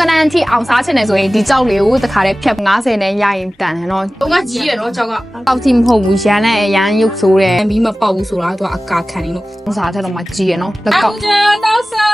ကနန်းအထိအောင်စားချင်တယ်ဆိုရင်ဒီကြောက်လေးကိုတခါတည်းဖြတ်90နဲ့ရရင်တန်တယ်နော်တော့ကကြီးရနော်ကြောက်ကတောက်တိမဟုတ်ဘူးရန်နဲ့အရန်ရုပ်ဆိုးတယ်မီးမပေါက်ဘူးဆိုတာသူကအကာခံနေလို့အောင်စားတဲ့တော့မှကြီးရနော်လက်အကောက်ကူကျတော့ဆာ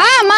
အာမ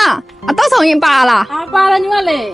အတော့ဆောင်ရင်ပါလားအာပါလာညီမလေး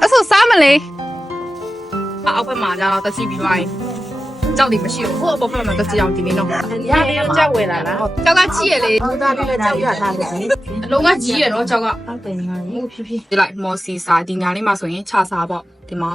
အဲ့ဆိုစားမလေအောက်ဘက်မှာကျတော့တက်စီပြီးသွားရင် ကြောက်တယ်မရှိဘူးဟိုအပေါ်ဘက်မှာတက်စီအောင်ဒီနေ့တော့ရတယ်ကြောက်ဝယ်လာလားဟုတ်ကြောက်ကကြီးရလေသားလေးလည်းကြောက်ရထားတယ်လေအလုံးကကြီးရနော်ကြောက်ကဟုတ်တယ်ညီမလေးဖြည်းဖြည်းဒီလိုက်မော်စီစာဒီညာလေးမှာဆိုရင်ခြာစားပေါ့ဒီမှာ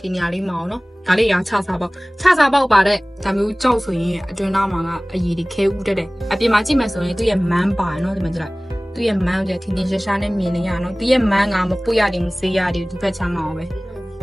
ဒီညာလေးမှာအောင်နော်ဒါလေးရာခြာစားပေါ့ခြာစားပေါ့ပါတဲ့ဒါမျိုးကြောက်ဆိုရင်အတွင်းသားမှာကအရည်ဒီခဲဦးတက်တယ်အပြင်မှာကြည့်မယ်ဆိုရင်သူ့ရဲ့မန်းပါနော်ဒီမှာကြည့်လိုက်သူ့ရဲ့မန်းကထင်းထင်းရှားရှားနဲ့မြင်နေရနော်သူ့ရဲ့မန်းကမပွတ်ရတယ်မစေးရတယ်ဒီဘက်ချမ်းမှာပဲ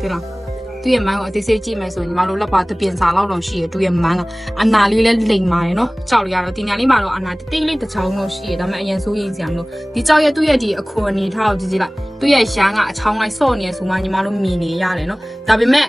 ဒီလား သူ့ရဲ့မန်းကိုအသေးစိတ်ကြည့်မယ်ဆိုရင်ညီမတို့လက်ပါတပင်စာလောက်တော့ရှိရသူ့ရဲ့မန်းကအနာလေးလည်းလိမ်မာရယ်နော်ကြောက်ရရတော့ဒီညာလေးမှာတော့အနာတိတ်လေးတစ်ချောင်းတော့ရှိရဒါပေမဲ့အရင်ဆိုးရင်စရာမလိုဒီကြောက်ရဲ့သူ့ရဲ့ဒီအခွန်အနေထားကိုကြည့်ကြည့်လိုက်သူ့ရဲ့ရန်ကအချောင်းလိုက်ဆော့နေရဆိုမှညီမတို့မြင်နေရတယ်နော်ဒါပေမဲ့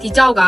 ဒီကြောက်က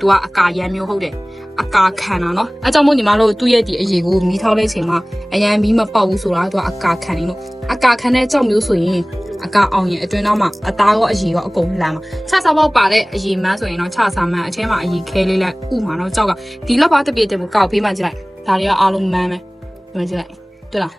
သူကအကာရန်မျိုးဟုတ်တယ်အကာခံတာနော်အဲကြောင့်မို့ညီမတို့သူ့ရဲ့ဒီအရေကိုမီးထောက်တဲ့အချိန်မှာအရန်မီးမပေါက်ဘူးဆိုတာသူကအကာခံနေလို့အကာခံတဲ့ကြောက်မျိုးဆိုရင် အကာအောင်ရင်အတွင်းတော့မှအသားရောအရေရောအကုန်လမ်းမှာခြာစားပေါက်ပါတဲ့အရေမန်းဆိုရင်တော့ခြာစားမန်းအထဲမှာအရေခဲလေးလိုက်ဥမှာတော့ကြောက်ကဒီလက်ပါတစ်ပြေတည်းကိုကောက်ပေးမှကြည့်လိုက်ဒါလေးကအားလုံးမန်းပဲဒီမှာကြည့်လိုက်တွေ့လား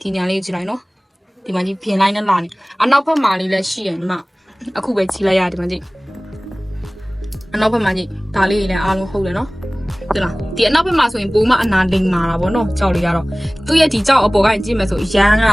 ဒီညာလေးကိုကြည့်လိုက်နော်ဒီမှာကြီးပြင်လိုက်နဲ့လာနေအနောက်ဘက်မှာလေးလည်းရှိရညီမအခုပဲကြည့်လိုက်ရဒီမှာကြည့်အနောက်ဘက်မှာကြည့်ဒါလေးလည်းအားလုံးဟုတ်တယ်နော်对လားဒီအနောက်ဘက်မှာဆိုရင်ပိုးမအနာလိမ်မာတာဗောနော်ကြောက်လေးကတော့သူ့ရဲ့ဒီကြောက်အပေါ်ကနေကြည့်မယ်ဆိုရန်က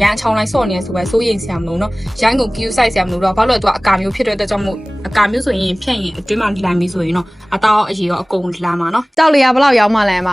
ရန်ချောင်းလိုက်ဆော့နေရဆိုပဲစိုးရိမ်စရာမလိုနော်ရန်ကို queue size ဆရာမလိုတော့ဘာလို့လဲသူကအကာမျိုးဖြစ်တဲ့အတွက်ကြောင့်မို့အကာမျိုးဆိုရင်ဖြန့်ရင်အတွင်းမှာလမ်းပြီးဆိုရင်တော့အသားရောအရေရောအကုန်လမ်းမှာနော်ကြောက်လေးကဘယ်လောက်ရောင်းမှလဲအမ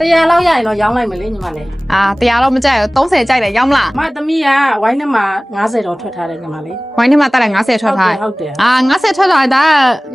တရားလောက်ရရင်တော့ရောင်းလိုက်မယ်လေညီမလေးအာတရားတော့မကြိုက်ဘူး30ကြိုက်တယ်ရောင်းမလားအမသမီးကဝိုင်းထဲမှာ90တော့ထွက်ထားတယ်ညီမလေးဝိုင်းထဲမှာတက်လိုက်90ထွက်ထားတယ်ဟုတ်တယ်အာ90ထွက်ထားတာ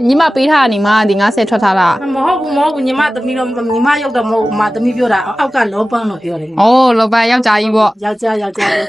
ညီမပေးထားညီမဒီ90ထွက်ထားတာမဟုတ်ဘူးမဟုတ်ဘူးညီမသမီးတော့ညီမရုပ်တော့မဟုတ်ဘူးအမသမီးပြောတာအောက်ကလောပန်းလို့ပြောတယ်ညီမအိုးလောပန်ယောက်ျားကြီးပေါ့ယောက်ျားယောက်ျားလေး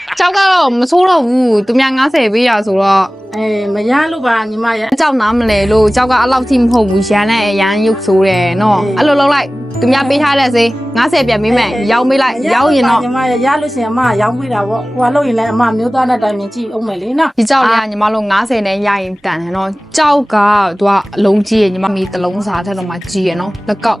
ကြောက်ကတော့မဆိုးတော့ဘူးသူများ90ပေးတာဆိုတော့အဲမရလို့ပါညီမရကြောက်နားမလဲလို့ကြောက်ကအဲ့လောက်ထိမဟုတ်ဘူးရန်နဲ့အရန်ရုပ်ဆိုးတယ်နော်အဲ့လိုလုပ်လိုက်သူများပေးထားတဲ့စေ90ပြန်ပေးမယ်ရောင်းပေးလိုက်ရောင်းရင်တော့ညီမရရလို့ရှိရင်အမရောင်းပေးတာပေါ့ဟိုကလို့ရင်လည်းအမမျိုးသားနဲ့တိုင်မြင်ကြည့်အောင်မယ်လေနော်ဒီကြောက်လေးကညီမတို့90နဲ့ရရင်တန်တယ်နော်ကြောက်ကသူကအလုံးကြီးရညီမမီတစ်လုံးစားတဲ့တော့မှကြီးရနော်လက်ကောက်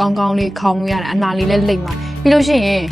ကောင်းကောင်းလေးခေါင်းလို့ရတယ်အနာလေးလည်းလိမ့်ပါပြီးလို့ရှိရင်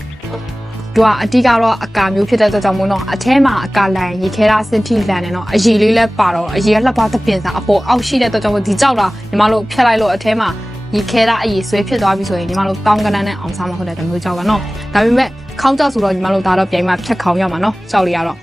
သူကအတိကတော့အကာမျိုးဖြစ်တဲ့အတွက်ကြောင့်မို့တော့အထဲမှာအကာလန်ရေခဲတာစင်ထိလန်တယ်နော်အရေလေးလည်းပါတော့အရေကလှပသပင်စားအပေါ်အောက်ရှိတဲ့အတွက်ကြောင့်မို့ဒီကြောက်တာညီမတို့ဖြတ်လိုက်လို့အထဲမှာရေခဲတာအရေဆွဲဖြစ်သွားပြီဆိုရင်ညီမတို့တောင်းကနန်းနဲ့အောင်စားမှာဟုတ်တဲ့တမျိုးကြောက်ပါနော်ဒါပေမဲ့ခေါင်းကြောက်ဆိုတော့ညီမတို့ဒါတော့ပြိုင်မှာဖြတ်ခေါင်းရမှာနော်ကြောက်လေးရတော့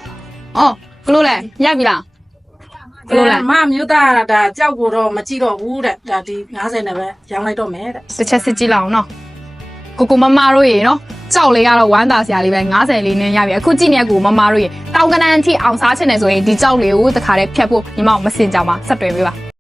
အော်ကလို့လဲရပြီလားဘယ်လိုလဲအမမျိုးသားကဒါကြောက်ကိုတော့မကြည့်တော့ဘူးတဲ့ဒါဒီ90နဲ့ပဲရောင်းလိုက်တော့မယ်တဲ့တစ်ချက်စစ်ကြည့်လောက်အောင်နော်ကိုကိုမမတို့ရေနော် ကြောက်လေးကတော့ဝမ်းသာစရာလေးပဲ90လေးနဲ့ရပြီအခုကြည့်နေကူမမတို့ရေတောင်ကနန်းအထိအောင်စားချင်တယ်ဆိုရင်ဒီကြောက်လေးကိုတခါတည်းဖြတ်ဖို့ညီမမစင်ကြမှာဆက်တွယ်ပေးပါ